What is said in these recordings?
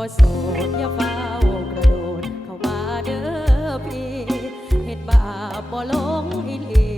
่โสดอย่าเฝ้ากระโดดเข้ามาเด้อพี่เห็ดบาปบ่ลงอีหลี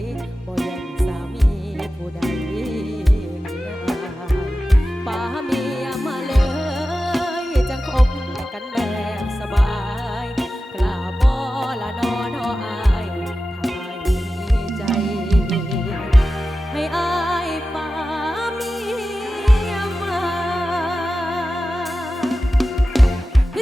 บ่ยังสามีผู้ใด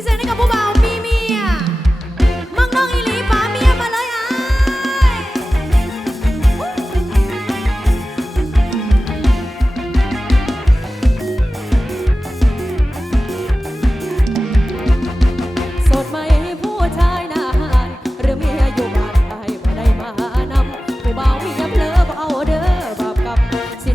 Saya ini.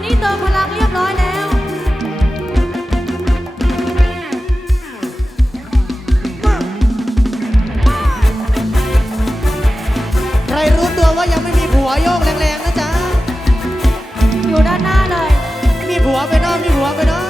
นนี้เติมพลังเรียบร้อยแล้ว ใครรู้ตัวว่ายังไม่มีผัวโยกแรงๆนะจ๊ะ อยู่ด้านหน้าเลย มีผัวไปนอกมีผัวไปนอก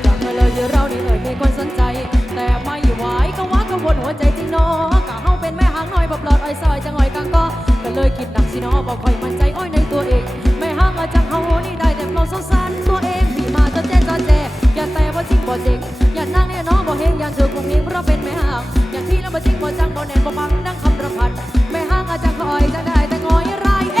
สิเนาะบอกคอยมั่นใจอ้อยในตัวเอง ไม่ห่างอาจากเฮานี่ได้แต่เราสงสารตัวเองพี่มาจะแจ้จะแจกอย่าแต่ว่าจริงบ่จริงอย่านั่งแน่น้องบอกเฮงอย่าเจอคงเฮงเพราะเป็นไม่ห่างอย่างที่เราบอกจริงบ่จังบ่แน่บ่ฟังนั่งคำรำพันไม่ห่างอาจังคอยจะได้แต่งอยไรายเอ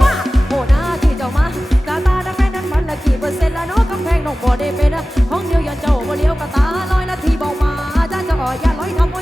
ว่าโหน้าที่เจ้ามาตาตาดังแม่นั้นมันละกี่เปอร์เซ็นต์ละเนาะกำแพงน้องบ่ได้เป็นห้องเดียวอย่าเจ้าบ่เลี้ยวกะตาลอยละที่บอกมาจ้าจะอ่อยอย่าลอยทำ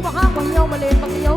Baka mangiyaw, mali, pangiyaw